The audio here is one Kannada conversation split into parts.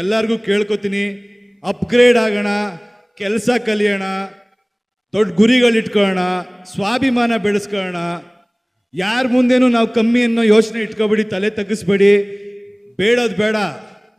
ಎಲ್ಲರಿಗೂ ಕೇಳ್ಕೊತೀನಿ ಅಪ್ಗ್ರೇಡ್ ಆಗೋಣ, ಕೆಲಸ ಕಲಿಯೋಣ, ದೊಡ್ಡ ಗುರಿಗಳಿಟ್ಕೊಳ್ಳೋಣ ಸ್ವಾಭಿಮಾನ ಬೆಳೆಸ್ಕೊಳ್ಳೋಣ ಯಾರ ಮುಂದೆನೂ ನಾವು ಕಮ್ಮಿ ಅನ್ನೋ ಯೋಚನೆ ಇಟ್ಕೊಬೇಡಿ, ತಲೆ ತಗ್ಗಿಸ್ಬೇಡಿ. ಬೇಡೋದು ಬೇಡ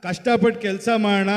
ಕಷ್ಟಪಟ್ಟು ಕೆಲಸ ಮಾಡೋಣ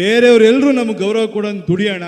ಬೇರೆಯವರೆಲ್ಲರೂ ನಮ್ಗೆ ಗೌರವ ಕೊಡೋಂಗೆ ದುಡಿಯೋಣ.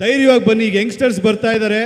ಧೈರ್ಯವಾಗಿ ಬನ್ನಿ, ಈಗ ಯಂಗ್ಸ್ಟರ್ಸ್ ಬರ್ತಾ ಇದ್ದಾರೆ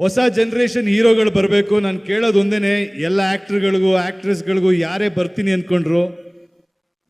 ಹೊಸ ಜನ್ರೇಷನ್ ಹೀರೋಗಳು ಬರಬೇಕು, ನಾನು ಕೇಳೋದು ಒಂದೇ ಎಲ್ಲ ಆ್ಯಕ್ಟ್ರ್ಗಳಿಗೂ ಆ್ಯಕ್ಟ್ರೆಸ್ಗಳಿಗೂ ಯಾರೇ ಬರ್ತೀನಿ ಅಂದ್ಕೊಂಡ್ರು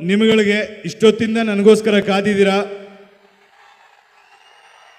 ನಿಮ್ಗಳಿಗೆ ಇಷ್ಟೊತ್ತಿಂದ ನನಗೋಸ್ಕರ ಕಾದಿದ್ದೀರಾ?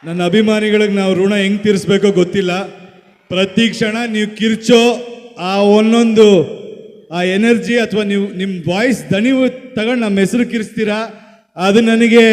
ನನ್ನ ಅಭಿಮಾನಿಗಳಿಗೆ ನಾವು ಋಣ ಹೆಂಗೆ ತೀರಿಸ್ಬೇಕೋ ಗೊತ್ತಿಲ್ಲ. ಪ್ರತಿ ಕ್ಷಣ ನೀವು ಕಿರ್ಚೋ ಆ ಒಂದೊಂದು, ಆ ಎನರ್ಜಿ ಅಥವಾ ನೀವು ನಿಮ್ಮ ವಾಯ್ಸ್ ದಣಿವು ತಗೊಂಡು ನಮ್ಮ ಹೆಸರು ಕಿರಿಸ್ತೀರಾ? ಅದು ನನಗೆ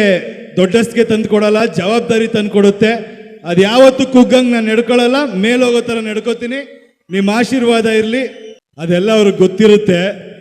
ದೊಡ್ಡಸ್ಗೆ ತಂದು ಕೊಡಲ್ಲ ಜವಾಬ್ದಾರಿ ತಂದು ಕೊಡುತ್ತೆ ಅದು ಯಾವತ್ತೂ ಕುಗ್ಗಂಗೆ ನಾನು ನಡ್ಕೊಳ್ಳಲ್ಲ ಮೇಲೋಗೋ ಥರ ನಡ್ಕೋತೀನಿ. ನಿಮ್ಮ ಆಶೀರ್ವಾದ ಇರಲಿ. ಅದೆಲ್ಲ ಅವ್ರಿಗೆ ಗೊತ್ತಿರುತ್ತೆ.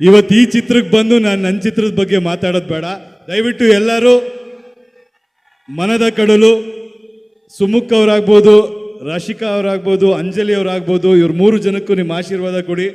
ಇವತ್ತು ಈ ಚಿತ್ರಕ್ಕೆ ಬಂದು ನಾನು ನನ್ನ ಚಿತ್ರದ ಬಗ್ಗೆ ಮಾತಾಡೋದು ಬೇಡ. ದಯವಿಟ್ಟು ಎಲ್ಲರೂ ಮನದ ಕಡಲು ಸುಮುಖ್ ಅವರಾಗ್ಬೋದು, ರಶಿಕಾ ಅವರಾಗ್ಬೋದು, ಅಂಜಲಿ ಅವರಾಗ್ಬೋದು, ಇವ್ರ ಮೂರು ಜನಕ್ಕೂ ನಿಮ್ಮ ಆಶೀರ್ವಾದ ಕೊಡಿ.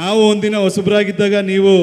ನಾವು ಒಂದಿನ ಹೊಸಬರಾಗಿದ್ದಾಗ ನೀವು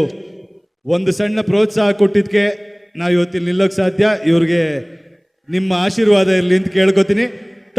ಒಂದು ಸಣ್ಣ ಪ್ರೋತ್ಸಾಹ ಕೊಟ್ಟಿದ್ದಕ್ಕೆ ನಾವು ಇವತ್ತಿಲ್ಲಿ ನಿಲ್ಲೋಕೆ ಸಾಧ್ಯ. ಇವ್ರಿಗೆ ನಿಮ್ಮ ಆಶೀರ್ವಾದ ಇರಲಿ ಅಂತ ಕೇಳ್ಕೊತೀನಿ.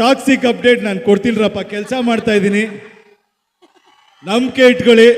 ಟಾಕ್ಸಿಕ್ ಅಪ್ಡೇಟ್ ನಾನು ಕೊಡ್ತೀನಿರಪ್ಪ ಕೆಲಸ ಮಾಡ್ತಾ ಇದ್ದೀನಿ. ನಂಬಿಕೆ ಇಟ್ಕೊಳ್ಳಿ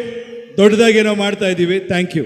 ದೊಡ್ಡದಾಗೇನೋ ಮಾಡ್ತಾ ಇದ್ದೀವಿ ಥ್ಯಾಂಕ್ ಯು